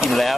กินอิ่มแล้ว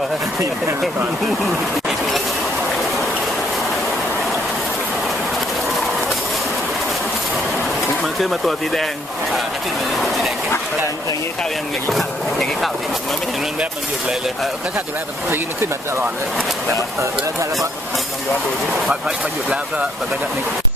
มันขึ้นมาตัวสีแดงอ่าถ้าขึ้นมาสีแดงเข้มแดงอย่างนี้เข้ายังอย่างนี้เข้าอย่างนี้เข้าสิมันไม่เห็นมันแวบมันหยุดเลยเลยเออก็ชาติแรกมันสีมันขึ้นมาตลอดเลยแล้วก็เออแล้วถ้าแล้วก็ลองย้อนดูดิพอพอพอหยุดแล้วก็มันก็จะ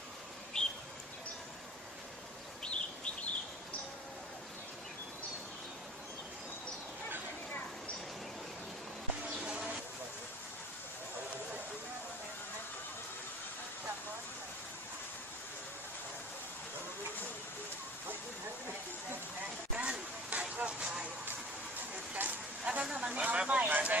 นี่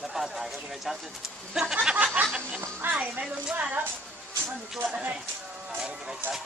แล้วป้าถ่ายก็เป็นไงชัดเลยไม่ไม่รู้ว่าแล้วมันตัวอะไรถ่ายก็เป็นไงชัด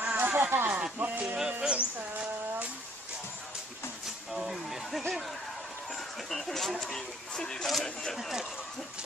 อ่าหนึ่งสอง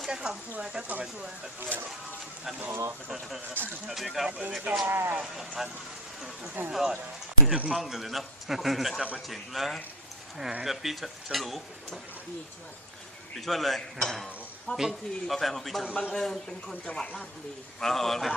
เจ้าของครัวเจ้าของครัวอันนี้สวัสดีครับสวัสดีคจ้ารับยอด ยังคล่องกันเลยเนาะกระจับกระเฉงแล้วเกิดปีฉลูพี่ช่วยปีชวดเลยเพราะบางทีเพราะแฟนผมปีบัฉงลูบังเอิญเป็นคนจังหวัดราชบุรีอ๋อเลย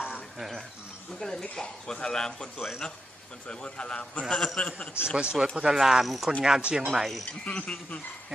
มันก็เลยไม่แก่โพธารามคนสวยเนาะ คนสวยโพธารามสวยสวยโพธาราม คนงามเชียงใหม่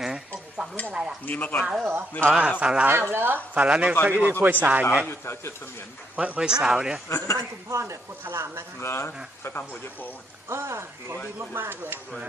ฮะโอ้โหฝั่งนู้นอะไรล่ะนี่มาก่อนขาวเหรอนี่อ่ามาฝั่งลาวอ้าวเหรอฝั่งลาวนี่เขาเรียกห้วยทรายไงอยู่แถวเจ็ดเสมียนห้วยห้วยสาวเนี่ยแล้วบ้านคุณพ่อเนี่ยโพธารามนะคะเหรอเขาทำหัวเยโป้งเออของดีมากๆเลยสวย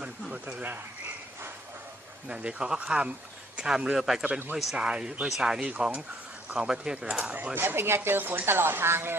มันโพธารามนั่นเดี๋ยวเขาก็ข้ามข้ามเรือไปก็เป็นห้วยทรายห้วยทรายนี่ของ ของประเทศลาวห้วยแล้วเป็นไงเจอฝนตลอดทางเลย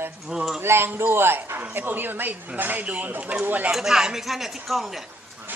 แรงด้วยไอ้พวกนี้มันไม่มันไม่ดูหนูไม่รู้ว่าแรงจะไม่ถ่ายแรงไหมคะเนี่ยที่กล้องเนี่ย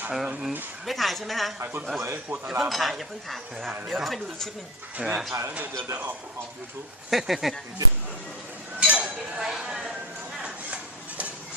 เอออืมไม่ถ่ายใช่ไหมฮะถ่ายคนสวยโพอธาย่าราเพิ่มงถ่ายอย่าเพิ่งถ่ายเดี๋ยวค่อยดูอีกชุดหนึ่งเออถ่ายแล้วเดี๋ยวเดี๋ยวออกออกยูทูบ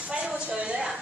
ไม่ดูเฉยเลยอะ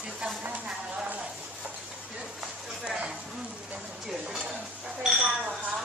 ซื้อตำข้างทางแล้วอร่อยกาแฟอืมเป็นจืดกาแฟจางเหรอคะ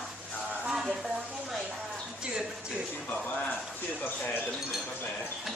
ค่ะเดี๋ยวเติมให้ใหม่ค่ะ จืดมันจืด ที่บอกว่าชื่อกาแฟจะไม่เหมือนกาแฟ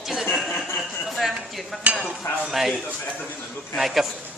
จืดกาแฟมันจืดมาก ทุกเช้า ใน ชื่อกาแฟจะไม่เหมือนลูก ใน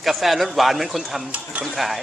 กา แฟกาแฟรสหวานเหมือนคนทำคนขาย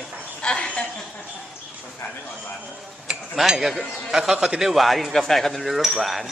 คนขายไม่อ่อนหวานนะไม่ก็ก็เขาเขาถึงได้หวานกาแฟเขาถึงได้รสหวาน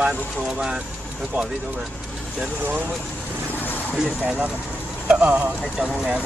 วานผมโทรมาเมื่อก่อนที่โทรมาเจอลูกน้องไม่ใช่แฟนแล้วให้จองโรงแรม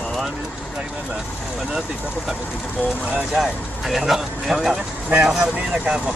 อ๋อนี่ใช่นั่นเหรอวันนั้นติดเขาก็กลับจากสิงคโปร์มาเออใช่อันนั้นเนาะแนเขาวกลับนี้แมวครับวันนี้รายการบอก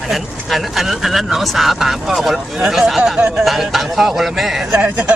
อันนั้นอันนั้นอันนั้นอันนั้นน้องสาวต่างพ่อคนละน้องสาวต่างต่างต่างพ่อคนละแม่ใช่ใช่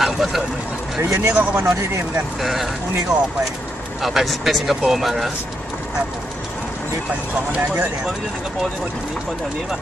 ต่างพ่อเถอะเดี๋ยวเย็นนี้เขาก็มานอนที่นี่เหมือนกันเออพรุ่งนี้ก็ออกไปเอาไปไปสิงคโปร์มานะครับผมวันนี้ ไปสองคะแนนเยอะเนี่ยคนที่สิงคโปร์นี่คนแถวนี้คนแถวนี้ป่ะ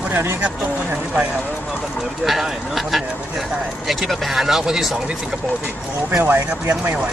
คนแถวนี้ครับต้องคนแถวนี้ไปครับเออมาคนเหนือไปเที่ยวได้เนาะคนเหนือประเทศใต้ยังคิดว่าไปหาน้องคนที่สองที่สิงคโปร์พี่โอ้โหไม่ไหวครับเลี้ยงไม่ไหว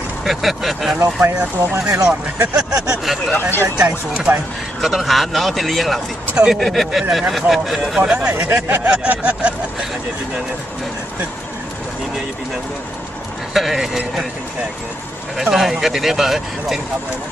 แต่เราไปเอาตัวไม่ค่อยรอดเลยใช้ใจสูงไป ก็ต้องหาน้องที่เลี้ยงเราสิโอ้โหอย่างนั้นพอพอได้อาจจะปีนังเนี่ยมีเมียอยู่ปีนังด้วยเป็นแขกเลยใช่ก็ถึงได้เบอร์แล้วถึงทำอะไรนะ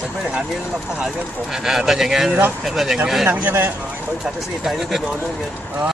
ผมไม่ได้หาเรื่องเราทหารเรื่องผมอ่าตอนอย่างงั้นดีเนาะตอนอย่างแถวงั้นี้นหนังใช่ไหมคนขับแท็กซี่ไปนี่ไปนอนด้วยไง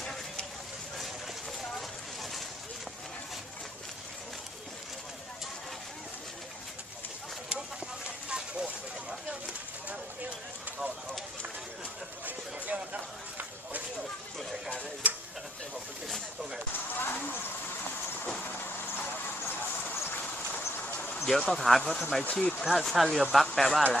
เดี๋ยวต้องถามเขาทำไมชื่อถ้าถ้าเรือบักแปลว่าอะไร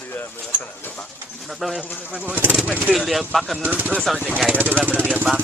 เรือมีลักษณะเรือบักมันไม่ไม่ไม่ไม่ไม่คือเรือบักกันเรื่องสมัยยังไงเขาจะเรียกเป็นเรือบัก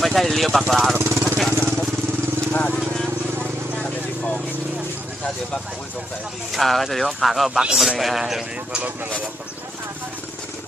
ไม่ใช่เรือบักลาหรอกท่าเรือท่าเรือที่คลองท่าเรือบักผมไม่สงสัยดีอ่าก็จะเรียกว่าผ่านก็บักมาเลยไปไงเดี๋ยวนี้เพราะรถมันเราล็อกกัน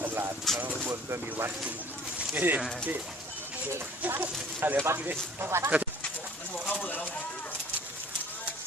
ตลาดแล้วข้างบนก็มีวัดจริงนี่พี่ท่าเรือบักนี่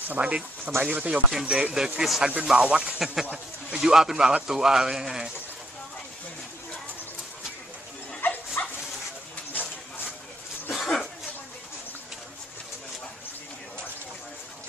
สมัยนี้ สมัยนี้มัธยมเรียนเดอะคริสชันเป็นหมาวัดยูอาเป็นหมาวัดตูอาเป็นยังไง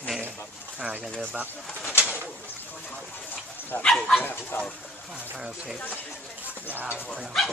เนี่ยอ่าจะเรือบักท่าเรือบักของเก่าโอเคลาวโอเค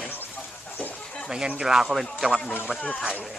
ไม่งั้นลาวก็เป็นจังหวัดหนึ่งของประเทศไทยเลย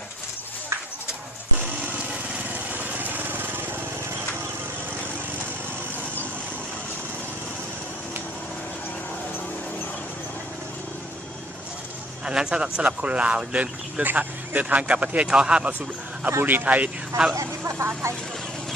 อันนั้นสำหรับสำหรับคนลาวเดินเดินทางเดินทางกลับประเทศเขาห้ามเอาสุเอาบุหรีไทยห้าม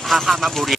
ห้ามห้ามเอาบุหรี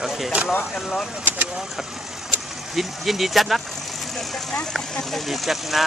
โอเคร้อนกันร้อนยินยินดีจัดนะยินดีจัดนะ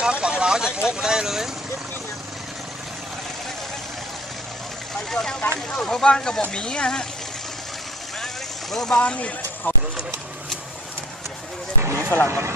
ข้าวกล่องล้าจะพกมาได้เลย เบอร์บ้านกับบ่มีอะฮะเบอร์บ้านนี่เขาหนีฝรั่งมัน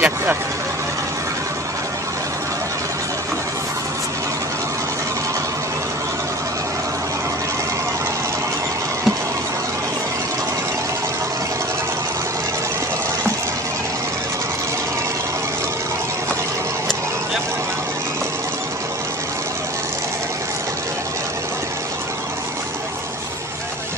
อยากอยาก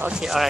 โอเคอะไร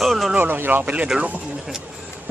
อโน่นโน่น ลองไปเลื่อนเดี๋ยวลุก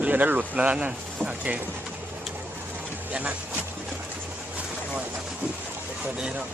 เลื่อนแล้วหลุดแล้วนะ โอเคอย่านะ ตัวนี้เนาะ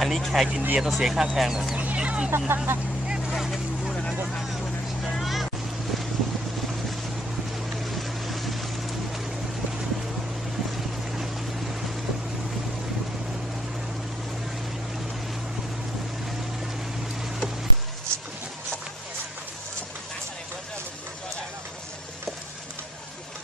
อันนี้ แขกอินเดียต้องเสียค่าแพงหน่อย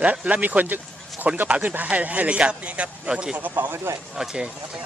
แล้วแล้วมีคนจะขนกระเป๋าขึ้นไปให้ให้เลยกันดีครับโอเคมีคนขอกระเป๋าให้ด้วย โอเคไปเอาไป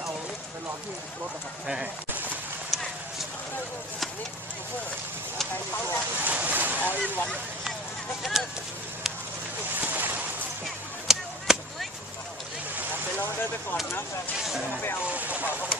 รอ ที่รถนะครับอ่าไปรอเดินไปก่อนนะไปเอากระเป๋าเข้าไป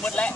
หมดแล้ว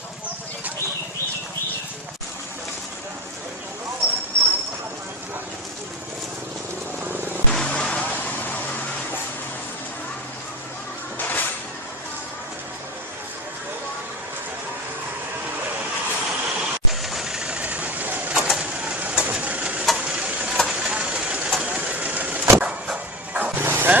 ฮะ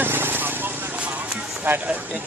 ได้เออเอ๊ะ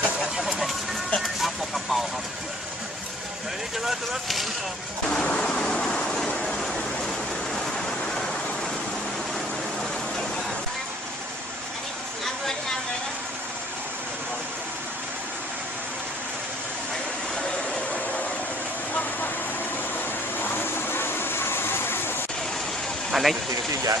อันนี้น ที่ที่อย่าง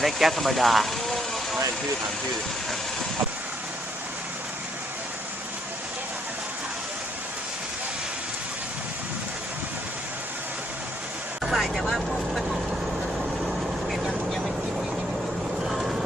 นนั้นแก๊สธรรมดา ไม่ชื่อถามชื่อฝ่ายแต่ว่าพวกปฐมเด็กยังยังไม่ที่ที่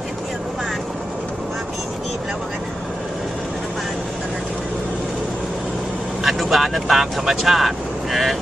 ที่ที่อนุบาลว่ามีที่นี่แล้วว่างั้นอนุบาลตอนนั้นอนุบาลนั้นตามธรรมชาตินะ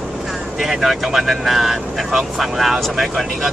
ที่ให้นอนกลางวันนานๆแต่ของฝั่งลาวสมัยก่อนนี้ก็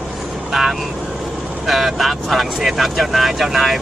ตามฝรั่งเศสตามเจ้านายเจ้านาย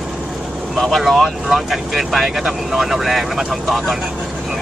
บอกว่าร้อนร้อนกันเกินไปก็ต้องนอนเอาแรงแล้วมาทำต่อตอน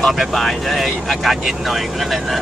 ตอนบ่ายๆจะได้อากาศเย็นหน่อยก็นั่นแหละนะ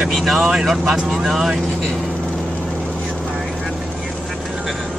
อะมีมีแต่มีน้อย รถบัสมีน้อยเที่ยงไปคันเป็นเที่ยงคันเดิม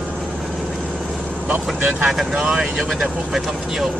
เพราะคนเดินทางกันน้อยยกเว้นแต่พวกไปท่องเที่ยวเ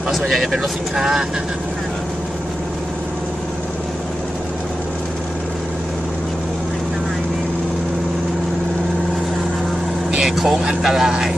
เพราะส่วนใหญ่จะเป็นรถสินค้าอันตรายเลยเนี่ยโค้งอันตราย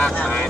ลากไม้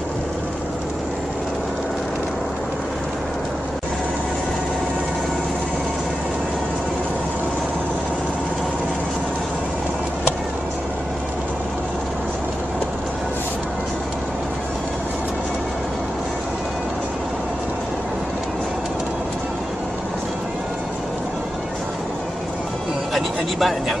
อืมอันนี้อันนี้บ้านอันยัง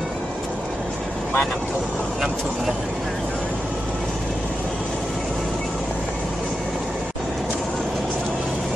บ้านน้ำทุนน้ำทุนนะ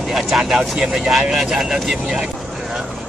นี่อาจารย์ดาวเทียมระย้ายไปแล้วอาจารย์ดาวเทียมย้าย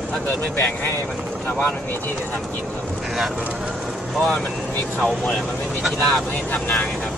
ถ้าเกิดไม่แบ่งให้มันชาวบ้านไม่มีที่จะทำกินครับนะฮะเพราะว่ามันมีเขาหมดเลยมันไม่มีที่ราบให้ทำนาไงครับ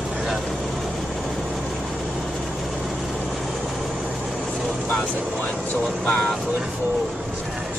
โซนป่าสงวนโซนป่าฟื้นฟู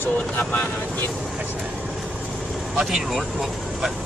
โซนทำมาหากินเพราะที่หนูหนู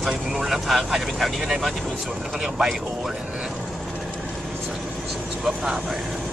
ไปถึงนู้นแล้วทางอาจจะเป็นแถวนี้ก็ได้บ้างที่เป็นสวนเขาเรียกว่าไบโอเลยนะฮะสวนสุขภาพไปอัน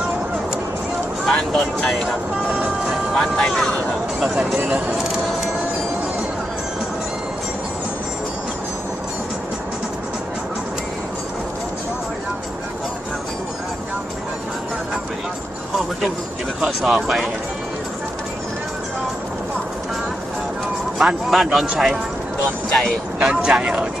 อนชัยดอนใจดอนใจโอเค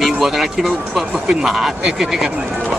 มีวัวตอนแรกคิดว่าเป็นหมาเอ้ยกันึ่วัว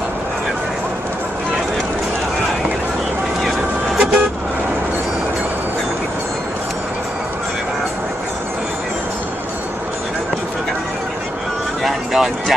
ย่านดอนใจ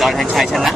ดอนทันชัยชนะ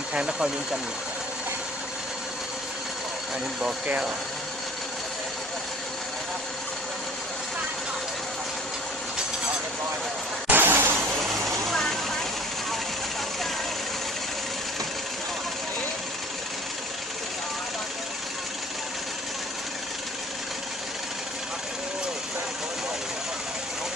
กำแพงนครยิงจันทร์อันนี้บ่อแก้ว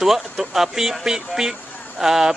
ตัวตัวตัวอ่าปีปีปีอ่า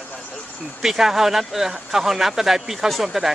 ปีเข้าห้องน้ำเอ่อเข้าห้องน้ำตะใดปีเข้าส้วมตะใด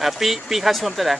อ่าปีปีเข้าส้วมตะใด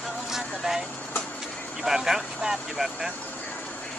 กี่บาทครับกี่บาทนะ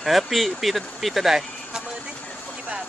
เออปีปีตะปีตะใดทำมือสิกี่บาท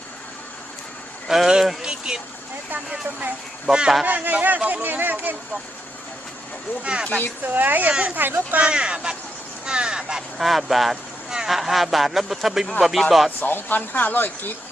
เออกี่กินให้ตามที่ตรงไหนบอกปากหน้าไงหน้าขึ้นไงหน้าขึ้นห้าบาทสวยอย่าเพิ่งถ่ายรูปก่อนห้าบาทห้าบาทห้าบาทห้าห้าบาทแล้วถ้าไม่บอบีบอร์ดสองพันห้าร้อยกิกโอ้นี่ไง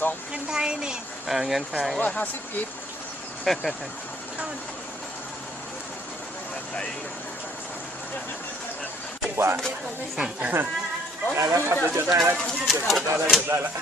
สองเงินไทยนี่เออเงินไทยร้อยห้าสิบกิกดีกว่าได้แล้วครับเดี๋ยวจะได้แล้วเดี๋ยวจะได้แล้วเดี๋ยวได้แล้ว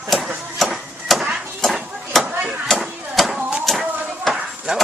แล้ว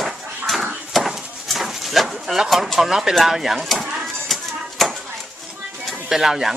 แล้วแล้วของของน้องเป็นลาวหยังเป็นลาวหยัง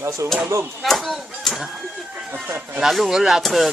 เราสูงเราลุ่มลาว ลูกนั้นลาเพลิง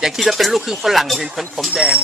อย่าคิดว่าเป็นลูกครึ่งฝรั่งเห็นขนผมแดง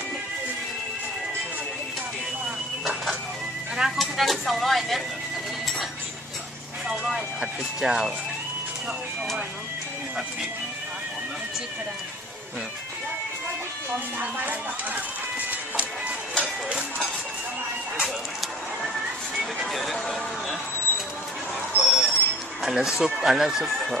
อันนั้นซุปขอ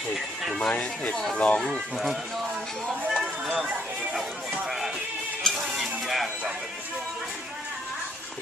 เห็ดหน่อไม้เห็ดร้อง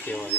เกี่ยวอะไร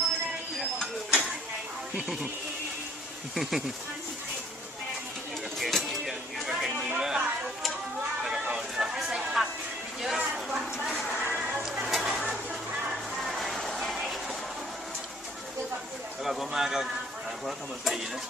แล้วก็มาก็หาพระรัฐมนตรีนะ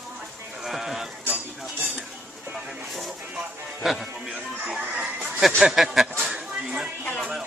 เวลาจองที่ข้าเนี่ยเราให้ไม่พอผมมีรัฐมนตรียิงนะเราร้าล่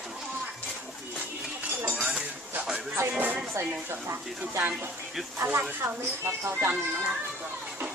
อยไปใส่เนื้อใส่หมูกับผักที่จานก็ยึดโคเอาเลยเขาเลยรับเขาจานหนึ่งนะ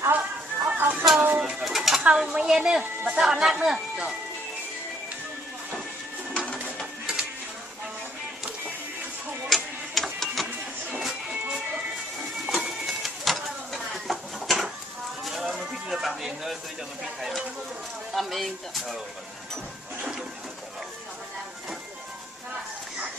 เอาเอาเอาเขาเอาเขามาเย็นเนอะบัตรเอานักเนอ องจ้ะเออ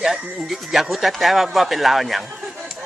อยากอยากรู้แต่แต่ว่าว่าเป็นลาวอย่าง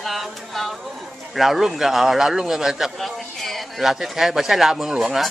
เราเราวรุ่มลาวรุ่มก็เออลาวรุ่มก็มาจากลาวแท้ๆไม่ใช่ลาวเมืองหลวงนะ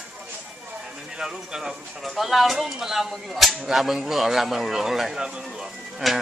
มันมีเรารุ่มกับเราเราๆก็เรารุ่มมาเราเมืองหลวงลาวเมืองหลวงลาวเมืองหลวงเลยที่เมืองหลวงอ่า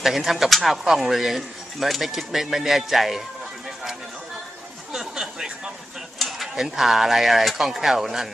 แต่เห็นทำกับข้าวคล่องเลยยังไม่ไม่คิดไม่ไม่แน่ใจ เห็นผ่าอะไรอะไรคล่องแคล่วนั่น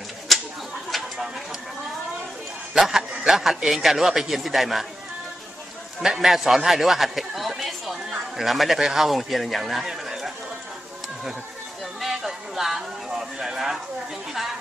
แล้วหัดแล้วหัดเองกันหรือว่าไปเรียนที่ใดมา แม่แม่สอนให้หรือว่าหัดเองอ๋อแม่สอนให้แล้วไม่ได้ไปเข้าโรงเรียนอะไรอย่างนะแม่ไปไหนละเดี๋ยวแม่กับอยู่ร้านอ๋อมีหลายร้านตรงข้าม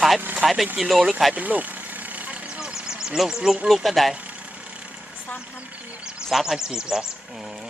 ขายขายเป็นกิโลหรือขายเป็นลูก ลูกลูกลูกตั้งใดสามพันกีบ สามพันกีบเหรออืม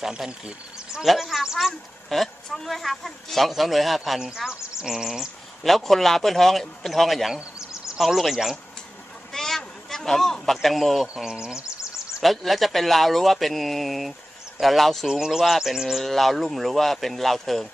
สามพันกีบ สองแล้วหน่วยห้าพันฮะสองหน่วยห้าพันกีบสองสองหน่วยห้าพันเจ้าอืมแล้วคนลาวเปิ้นท้องเปิ้นท้องกันหยังท้องลูกกันหยังแตงแตงโมอ่าบักแตงโมอืมแล้วแล้วจะเป็นลาวหรือว่าเป็นเอ่อลาวสูงหรือว่าเป็นลาวลุ่มหรือว่าเป็นลาวเทิง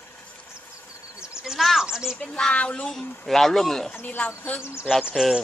เป็นเหล้าอันนี้เป็นลาวลุม ลาวลุ่มเหรออันนี้ลาวทึงลาวเทิง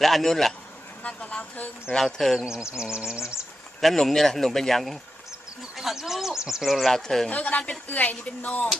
แล้วอันนู้นล่ะ นั่นก็ลาวทึงลาวเทิงอืม แล้วหนุ่มนี่ล่ะหนุ่มเป็นหยังอันนี้ลูกลูกลาวเทิงเธอกับนั่นเป็นเอื่อยนี่เป็นน้อง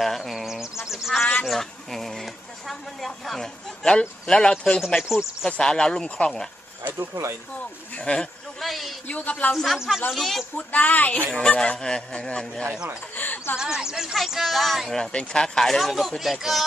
ละอืมนั่นเป็นทานละอืมจะทำมันเดียวกันแล้วแล้วลาวเทิงทำไมพูดภาษาลาวลุ่มคล่องอะขายตุ๊กเท่าไหร่โค้งฮะลูกเลยอยู่กับเราลูกเราลูกก็พูดได้เออละฮะฮะนั่นใช่ขายเท่าไหร่เราได้เงินไทยเกินเออเป็นค้าขายแล้วเราก็พูดได้เกิน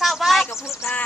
ชาวบ้านก็พูดได้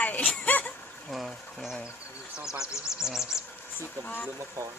เออเออเข้าบัตรเออที่กับลูกมะคอน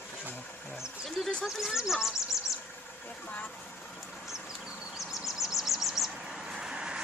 เป็นดูดูชอบขนาดหรอเรียกมา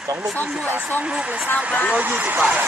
สองลูกซ่องยี่หสิบน่วยบาทซ่องลูกเลยเศร้าบ้านร้อยยี่สิบบาทอะ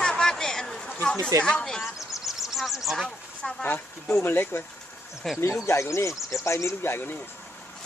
ชาวบ้านเนี่ยอันเขาเขาเศร้าเนี่ยเขาเศร้าชาวบ้าฮะนตู้มันเล็กเว้ยมีลูกใหญ่กว่านี่เดี๋ยวไปมีลูกใหญ่กว่านี่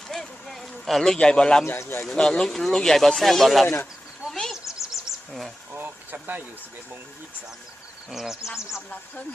เด้ดูแค่อันนี้เออลูกใหญ่บอลใหญ่ใหญ่กว่าำเอนี่อลูกลูกใหญ่บอลแทรกบอลเลยลำนะโมมี่เอออ๋อจำได้อยู่11โมงที่23เนี่ยเออลำคำละเทิง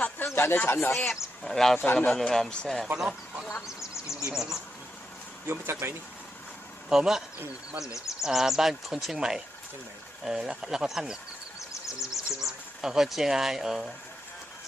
ละเทิงจานได้ฉันเหรอแซ่บเราต้องมาลำแทรกพอเนาะกินอิ่มโยมมาจากไหนนี่ผมอะบ้านไหนอ่าบ้านคนเชียงใหม่ เชียงใหม่เออแล้วแล้วก็ท่านเหรอเป็นเชียงรายเออคนเชียงรายเออ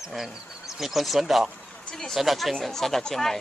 เออมีคนสวนดอกสวนดอกเชียงสวนดอกเชียงใหม่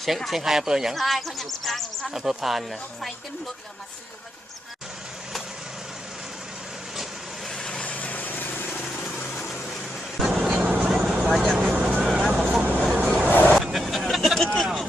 เชียงเชียงไฮ้อำเภออย่างใช่เขายังตั้งท่านอำเภอพานนะเขาไฟขึ้นรถแล้วมาซื้อไว้ตรงข้างหลายอย่างเนี่ยน้ำมะม่วง ผ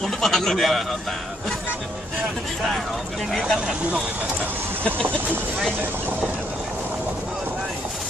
มปานเลยเขาตาตาเขายังนี้ตั้งหันอยู่หรอก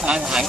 อาหาร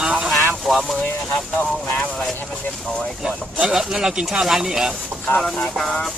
ห้องน้ำขวามือนะครับเข้าห้องน้ำอะไรให้มันเรียบร้อยก่อนแล้วแล้วเรากินข้าวร้านนี้เหรอครับนี่ครับ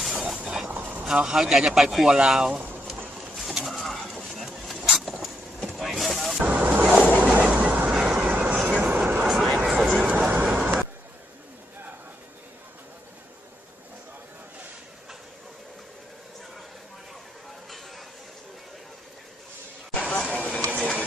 เขาเขาอยากจะไปครัวเราว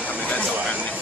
ทำในการสว่างเนี่ย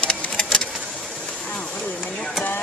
อ้าวคนอื่นมันยุกจ้า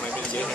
ไม่เป็นเยอะ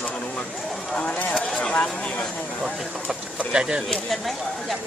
เราก็รู้ว่า เอามาแล้ววางให้เลย โอเคขอบขอบขอบใจเด้อ เปลี่ยนกันไหมอยาก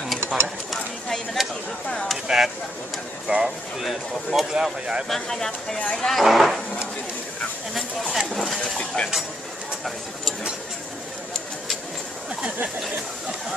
อืมพอแล้ว มีใครมานั่งอีกหรือเปล่า ที่แปดสองสี่ครบแล้วขยาย มา มา ขยับขยายได้อันนั้นติดกัน ติดกัน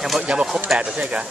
ยังบ่ยังบ่ครบแปดไม่ใช่กะ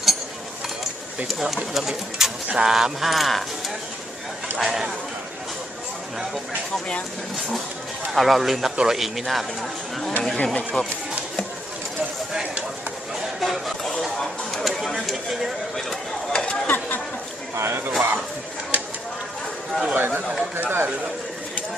เป็นเรามีเรามี สามห้าแปดนะครบยังเอาเราลืมนับตัวเราเองไม่น่าเป็นยังยังไม่ครบหายแล้วสว่างสวยนะใช้ได้เลยนะ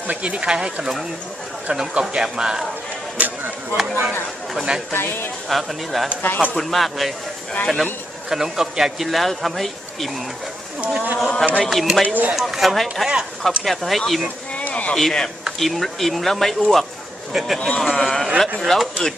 เมื่อกี้ที่ใครให้ขนมขนมกรอบแกรบมา คนไหนคนนี้อ๋อคนนี้เหรอขอบคุณมากเลยขนม ขนมกรอบแกรบกินแล้วทำให้อิ่มทำให้อิ่มไม่ทำให้ให้ขอบแคบทำให้อิ่มอิ่มอิ่มอิ่มแล้วไม่อ้วกแล้วแล้วอึด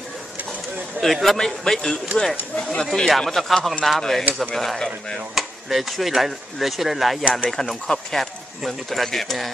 อึดแล้วไม่ไม่อึด้วยมันทุกอย่างมันต้องเข้าห้องน้ำเลยนี่สไม่ต้บาองยต้องแนวเลยช่วยหลายเลยช่วยหลายๆอย่างเลยขนมครอบแคบเมืองอุตรดิตถ์เนี่ย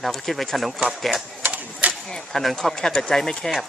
เราก็คิดเป็นขนมกรอบแกบขนมครอบแคบแต่ใจไม่แคบ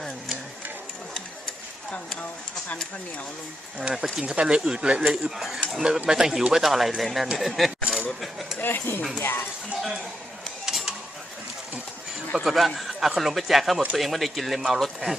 นั่นนะ ต้องเอาเอาพันข้าวเหนียวลงเออพอกินเข้าไปเลยอึดเลยเลยอึดไม่ไม่ต้องหิวไม่ต้องอะไรเลยนั่นมารถเอ้ยอย่าปรากฏว่าเอาขนมไปแจกข้าวหมดตัวเองไม่ได้กินเลยเมารถแทน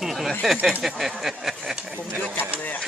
ผมเยอะจัดเลยอะ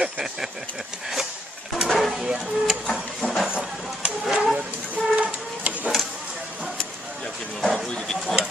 อยากกินหมูอุ้ยอยากกินเกลือ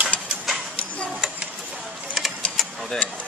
เอาได้ผมยังมู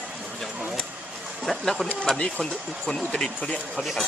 แล้วแล้วคนแบบนี้คนคนอุตรดิตถ์เขาเรียกเขาเรียกอะไร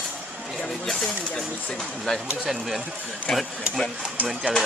เส้นยังมีเส้นอะไรทำให้เส้นเหมือนเหมือนเหมือนเหมือนกันเลย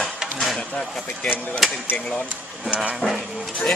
แต่ถ้ากลับไปแกงดีกว่าเส้นแกงร้อนนะ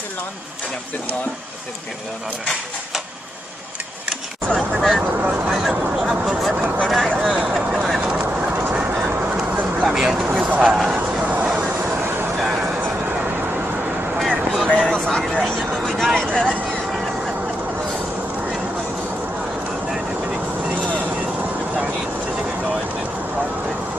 เส้นร้อนยำเส้นร้อนเส้นแกงร้อนสอนมานานไปแล้วเอาลงแล้วทำไม่ได้เออเมียงภูผาแม่ปีแรภาษาไทยยังไม่ได้เลย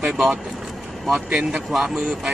ไปบอดบอดเต็นทางขวามือไป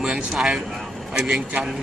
เมืองทรายไปเวียงจันทร์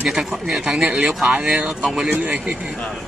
เนี่ยทางขวาเนี่ยทางเนี่ยเลี้ยวขวาเนี่ยเราตรงไปเรื่อยๆ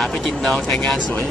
าไปกินน้องแต่งงานสวย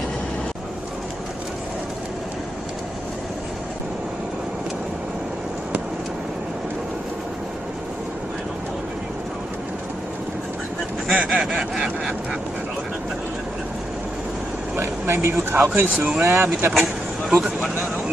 ไม่ไม่มีภูเขาขึ้นสูงแล้วมีแต่ภูภู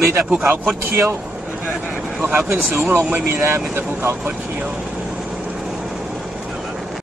มีแต่ภูเขาคดเคี้ยว ภูเขาขึ้นสูงลงไม่มีแล้วมีแต่ภูเขาคดเคี้ยว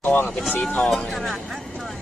ทองเป็นสีทองเลย ตลาดนัดหน่อย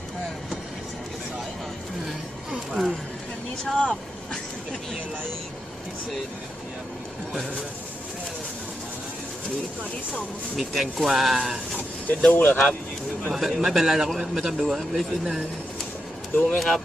แบบนี้ชอบ มีอะไรพิเศษเนี่ย ตัวที่ สมมีแตงกวาจะดูเหรอครับ ไม่ไม่เป็นไรเราไม่ต้องดูอะไม่เป็นไรดูไหมครับ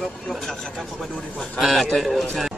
เราเราขาขากลับเข้ามาดูดีกว่าอ่าใช่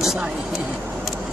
แก้วอุดมใส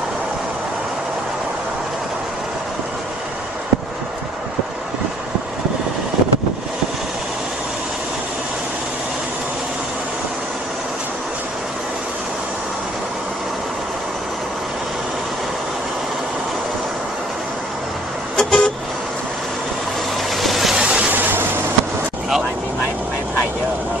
เขา ไม้มีไม้ไม้ไผ่เยอะครับ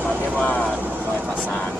เขาเรียกว่าลอยประสาน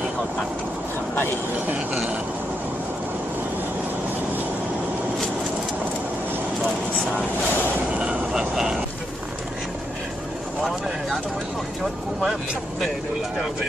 ที่เขาตัดทำได้ ลอยประสาน อ๋อเนี่ยยาต้องไปหลอกยศกูมาชับเลยเลยเจอไป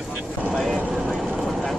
ไปไปคนดัง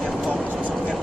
เก็บของสองกัน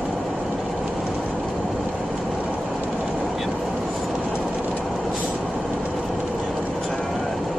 ค่า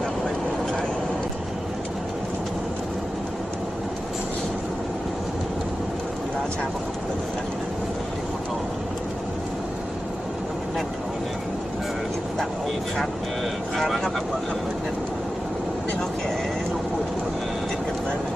ทำไปขายราชาประกอบเลยนะที่คนออกแล้วมันแน่นเอาเลยยึดตักเอาคัน เออ คานทับหัวทับเงินนี่เขาแขหลวงปู่พูดติดกันได้เลย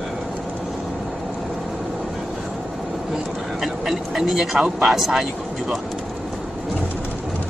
อันอั นอันนี้ยังเขาป่าซาอยู่อยู่ก่อน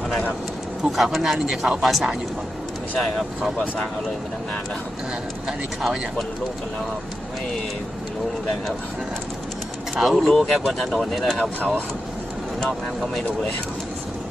อะไรครับภูเขาข้างหน้านี่ยังเขาป่าซาอยู่ก่อนไม่ใช่ครับเขาก่อสร้างเอาเลยมาตั้งนานแล้วอ่าถ้าในเขาอย่างคนลูกกันแล้วครับไม่รู้เหมือนกันครับเขารู้รู้แค่บนถนนนี่แหละครับ เขานอกนั้นก็ไม่รู้เลย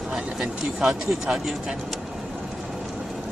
อาจจะเป็นที่เขาที่เขาเดียวกัน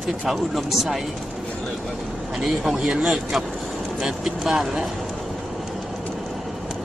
ที่เขาอุดมไซอันนี้คงเฮียนเลิกกับเดินปิดบ้านแล้ว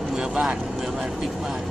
เมื่อบ้านเมื่อบ้านปิดบ้าน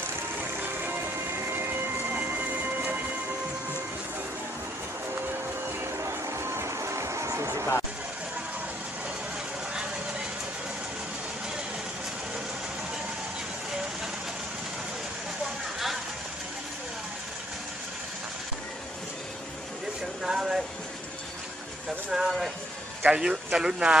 กรุณา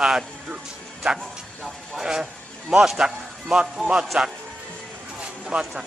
อ่าจักเอ่อมอดจักมอดมอดจักมอดจัก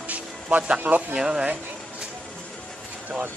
มอดจักรถเงี้ยไหมจอด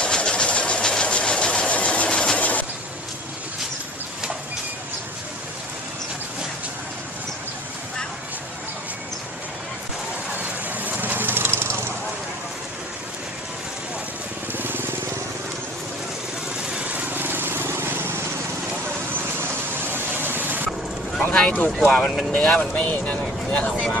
ของไทยถูกก ว่ามันเป็นเนื้อมันไม่นั่นเนื้อของเรา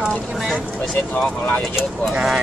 เปอร์เซ็นต์ทองของเราจะเยอะกว่าใช่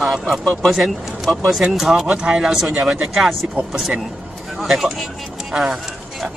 อ่าเปอร์เปอร์เซ็นต์เปอร์เปอร์เซ็นต์ทองของไทยเราส่วนใหญ่มันจะ 96เปอร์เซ็นต์แต่ก็อ่า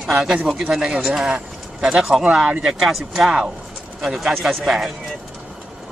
อ่า96ที่ทันได้กันนะฮะแต่ถ้าของลาวนี่จะ 99 99 98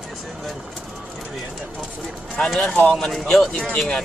จะซื้อเงินเหรียญจากทองสวิตถ้าเนื้อทองมันเยอะจริงๆอะ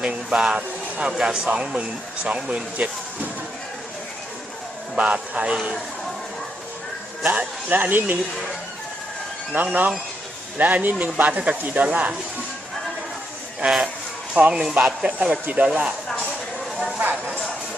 หนึ่งบาทเท่ากับสองหมื่นสองหมื่นเจ็ด บาทไทย และและอันนี้หนึ่งน้องน้องและอันนี้หนึ่งบาทเท่ากับกี่ดอลลาร์เอ่อทองหนึ่งบาทเท่ากับกี่ดอลลาร์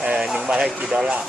เออหนึ่งใบให้กี่ดอลลาร์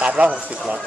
สามร้อยหกสิบหรอเ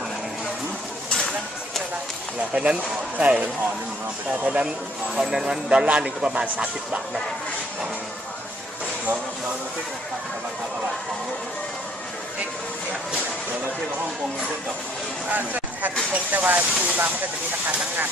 พราะนั้นใช่อ๋อนแต่เพราะนั้นเพราะนั้นดอลลาร์หนึงก็ประมาณสามสิบบาทนะ อ่าถ้าที่เล็กแต่ว่าดูเรามันก็จะมีราคาตั้งงาน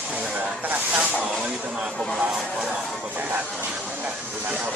ตลาดเจ้าขอ๋อนี่สมาคมเราเขาเราเขาประกาศดูร้านเขา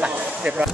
หลักเรียบร้อย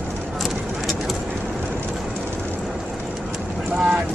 บ้าน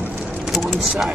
ทุนใส่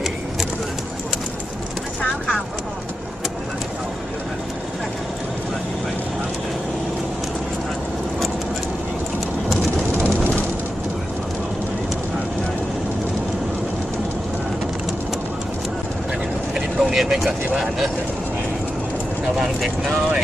เมื่อเช้าข่าวก็บอก นนี้โรงเรียนไปก่อนที่บ้านเนอะระวังเด็กน้อย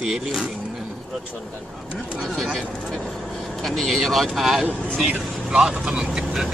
เสียเรียกเองรถชนกันรถชนกันกันนี่อย่าจะรอยท้าสี่ล้อตกำลังติดเลย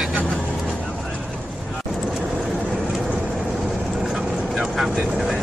เดี๋ยวข้ามเด่นกันเลย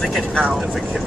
สเก็ตขาวสเก็ต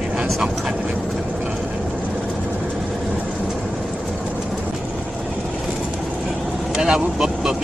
นี่นะสองคันเลยแล้วเราบอบ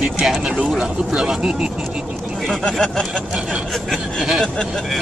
บี้แกมันรู้เหรอทุกเรื่อง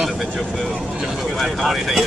เราเป็นจุกเลยจุกเลยมาเข้าในไทย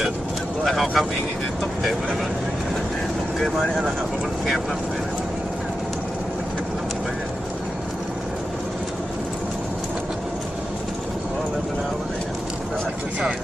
แต่เขาเข้าเองต้องเต็มแล้วมั้งเกินมาเนี่ยละครับมันแคบแล้ว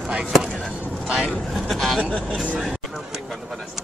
ไปก่อนนะไปทาง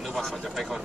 นึกว่าเขาจะไปก่อน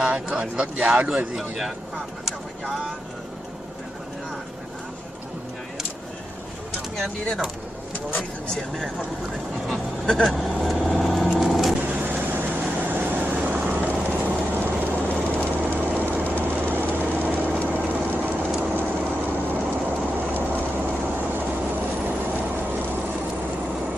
มาก่อนรถยาวด้วยสิ นี้แน่นอนเราไม่ถึงเสียงไม่หายความรู้เลย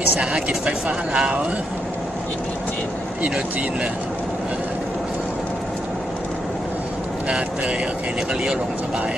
วิสาหกิจไฟฟ้าลาวอินโดจีนอินโดจีนนะนาเตยโอเคเดี๋ยวก็เลี้ยวลงสบาย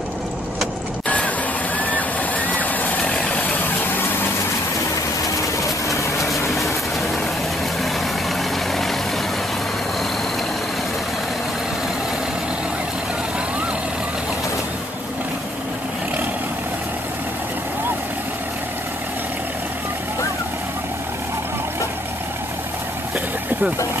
출.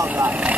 พ่อ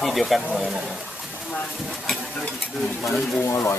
ที่เดียวกันเลยนะมันบูอร่อย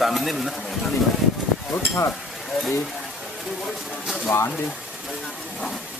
ตามมันนิ่มนะรสชาติดี หวานดี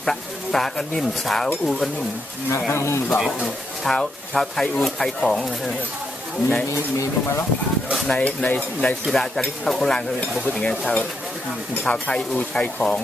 ปลาปลาก็นิ่มสาวอูก็นิ่มนะฮะแบบเท้าชาวไทยอูไทยของนะฮะในมีมีประมาณแล้วในในในศิลาจารึกเขาโบราณเขาเขาพูดอย่างเงี้ยชาวชาวไทยอูไทยของ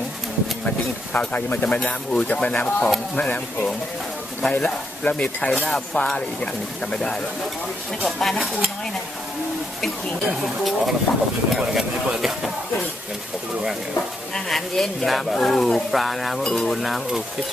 หมายถึงชาวไทยมันจะแม่น้ำอูจากแม่น้ำของแม่น้ำโขงไทยละ แล้วมีไทยหน้าฟ้าอะไรอีกอย่างหนึงจำไม่ได้แล้วไม่กบปลาน้ำปูน้อยนะเป็นขิงอาหารเย็นน้ำอูปลาน้ำอูน้ำอู fish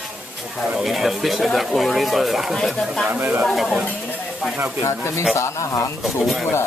the fish the u river ตามไม่หลับกับผมกินข้าวเก่งอาจจะมีสารอาหารสูงก็ได้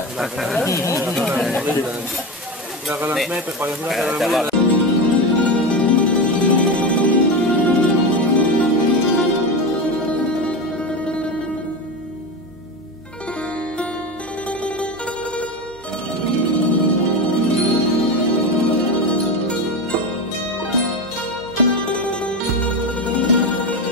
เรากำลังไม่ไปคอยเพื่อนแต่ว่า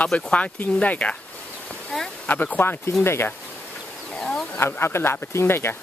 เอาเอาไปคว้างทิ้งได้กะฮะเอาไปคว้างทิ้งได้กะเดี๋ยวเอาเอากระดาษไปทิ้งได้กะ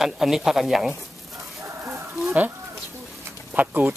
อันอันนี้ผักกันหยังฮะผักกูด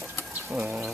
อืม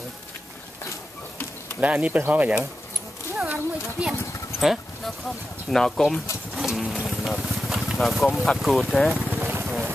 แล้วอันนี้เป็นห้องกันหยัง Nó ăn mùi pian. ฮะ Nó không. หนอกลมอืมหนอหนอกลมผักกูดนะเออ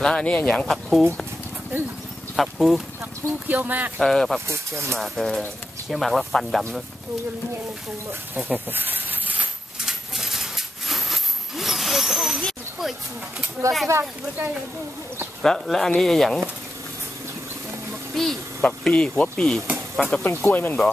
แล้วอันนี้อันหยังผักพูผักพู Thật phu khiêu mạc. เออผักพูเชี่ยหมากเออ เชี่ยหมากแล้วฟันดำเนอะ Tôi nhầm nhẹ nó cùng mợ. Gak sebab berkali. แล้วแล้วอันนี้อันหยัง Pi. ปักปีหัวปีมันก็เป็นกล้วยแมันบ่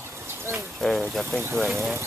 เออจะเป็นกล้วยนะ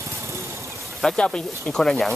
แล้วเจ้าเป็นเป็นคนอันหยัง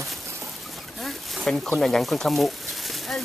เป็นคนอันหยังคนขมุ Con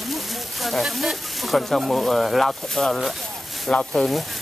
kamu. Con เออ kamu. คนขมุเออลาวเออลาวเทิงเออลาวเทิงคนข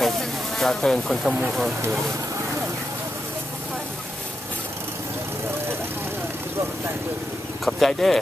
มุโอเคขอบใจเด้อ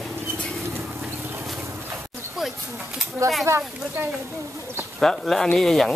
Gak sebab berkali. แล้วแล้วอันนี้อันหยัง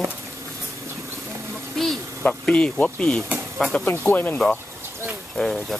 Pi. ปักปีหัวปีมันก็เป็นกล้วยมันบ่เออจะ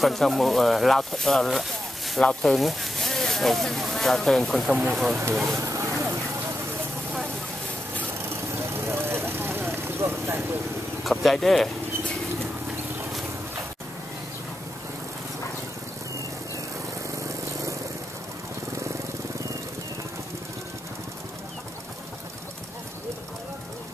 คนขมูเออลาวเออลาวเทิงเออลาวเทิงคนขมูคนถึงขอบใจเด้อ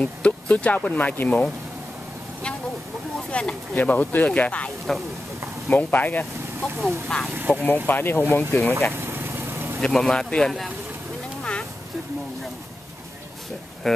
ม ตุตุเจ้าเป็นมากี่โมงยังบุบุมูเชื่อน่ะเดี๋ยวบอกเขาเตือนแกโมงปลายแกพวกมงตายหกโมงปลายนี่หกโมงกึ่งแล้วแกจะมามาเตือนไม่นึงมา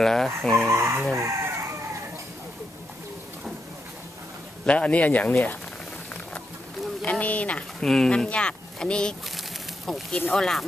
แล้วอืมนั่นแล้วอันนี้อันหยังเนี่ยอันนี้น่ะอืมน้ำยาดอันนี้ของกินโอหลาม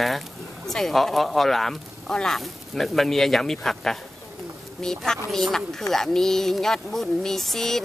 นะเสิร์อ๋ออ๋ออ๋อหลามโอหลามมันมันมีอันหยังมีผักอะ มีผักมีมะเขือมียอดบุญมีซีน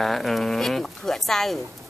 ละอืเห็ดมมะเขือใส่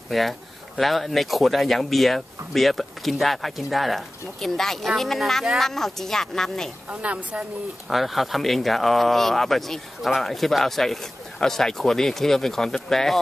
เนี่ยแล้วในขวดอะอย่างเบียร์เบียร์กินได้พระกินได้เหรอมันกินได้ อันนี้มันน้ำน้ำเขาจีหยาดน้ำเนี่ยเอาน้ำแช่นี้เอาเขาทำเองกะอ๋อทำเองเอาไปทำเองเอามาคิดว่าเอาใส่เอาใส่ขวดนี่คิดว่าเป็นของแป๊ะอ๋อ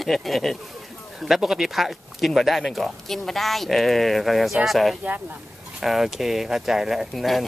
ๆแล้วปกติพระกินบ่ได้แมันก่อกินมาได้ เออก็ยังสงสัยญาติน้อ่าโอเคเข้าใจแล้วนั่น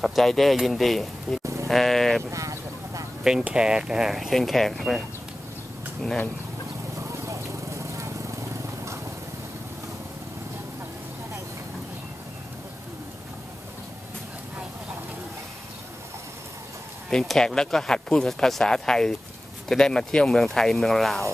ขอบใจเด้อยินดีเออเป็นแขกอ่าเป็นแขกครับนั่นเป็นแขกแล้วก็หัดพูดภาษาไทย จะได้มาเที่ยวเมืองไทยเมืองลาว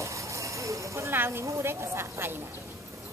คนลาวนี่หู้ได้ภาษาไทยนะ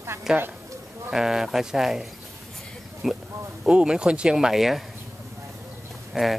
ฟังก็ได้อ่าก็ใช่เหมือนอู้เหมือนคนเชียงใหม่อะอ่า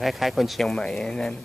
คล้ายๆ คนเชียงใหม่นั่น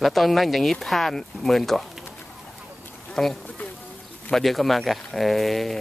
แล้วต้องนั่งอย่างนี้ท่านเมื่นก่อนต้องมาเดียวก็มากะเอ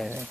อ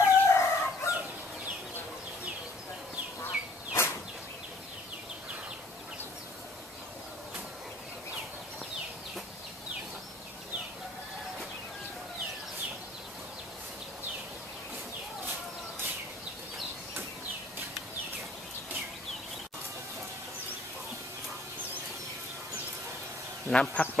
น้ำพักไป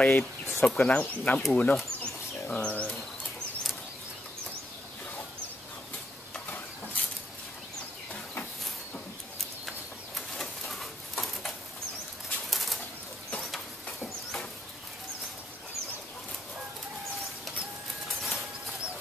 สบกับน้ำน้ำอูเนาะเออ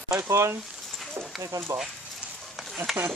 ไปคนให้คนบอก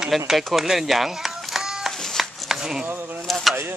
เล่นไปคนเล่นหยัง อ๋อเป็นคนหน้าใสใช่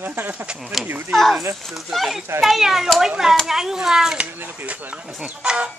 ไหมไม่ผิวดีเลยนะดูสึกเป็นผู้ชาย đây là lỗi mà anh Hoàng นี่ก็ผิวสวยนะ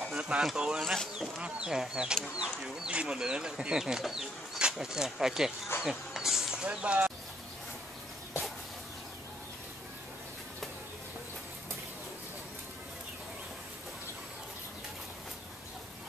หน้าตาโตเลยนะเออฮะผิวมันดีหมดเลยนะเนี่ยผิวโอเค โอเคบ๊ายบาย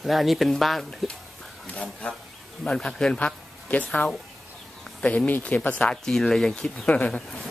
แล้วอันนี้เป็นบ้านบ้านพักบ้านพักเฮือนพักเกสเฮาส์แต่เห็นมีเขียนภาษาจีนเลยยังคิดกินกับเ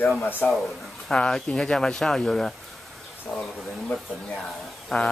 จ้ามาเศร้านะอ่าจริงก็จะมาเช่าอยู่เลยเศร้าแล้วก็เลยหมดสัญญาอ่า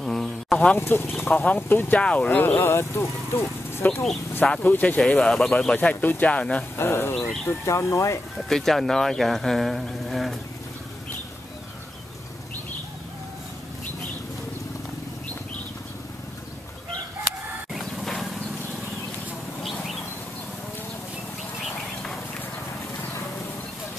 อืมขอห้องตุขอห้องตู้เจ้าหเอรืออเออตู้ตู้ตู้สาธุเฉยๆแบบบ่บ่บ่ใช่ตู้เจ้านะเออเออตู้เจ้าน้อยตู้เจ้าน้อยกัน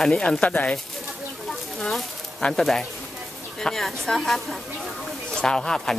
อันนี้อันตะใดเนาะอันตะใดเนี่ยซาฮัทค่ะสาวห้าพัน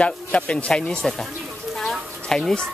จะจะเป็น Chinese เหรอ Chinese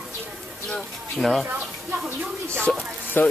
เนาะ no so so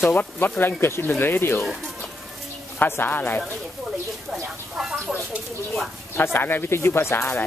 so what what language in the radio ภาษาอะไร ภาษาในวิทยุภาษาอะไร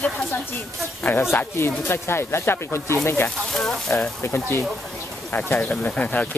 เรียกภาษาจีนอ่าภาษาจีนก็ใช่ แล้วจะเป็นคนจีนไหมแกเออ เป็นคนจีน อาใช่กันเลยโอเค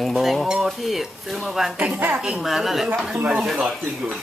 งโม แตงโมที่ซื้อเมื่อวานแตงโมกิ้งมาแล้วแหละที่ไม่ใช่หลอดจิ้งดูด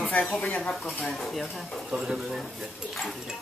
กาแฟครบไปยังครับกาแฟเดี๋ยวค่ะต้นเท่านั้นเดี๋ยวอยู่ที่ไหน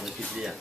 เดี๋ยวคิดเรียก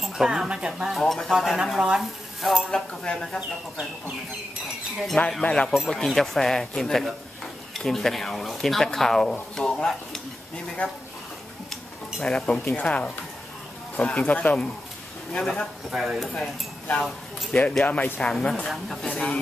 ของป้าเอามาจากบ้านอ๋อมาทอดแต่น้ำร้อนเรารับกาแฟไหมครับรับกาแฟทุกคนไหมครับไม่ไม่เราผมก็กินกาแฟกินแต่กินแต่กินแต่ข้าวสองละนี่ไหมครับไม่แล้วผมกินข้าว ผมกินข้าวต้มงั้นไหมครับกาแฟอะไรกานะแฟ เรา เดี๋ยวเดี๋ยวเอาไม้ชามนะร้านกาแฟเราสี่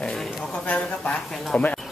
เออเอากาแฟไหมครับป๋าผมไม่เอา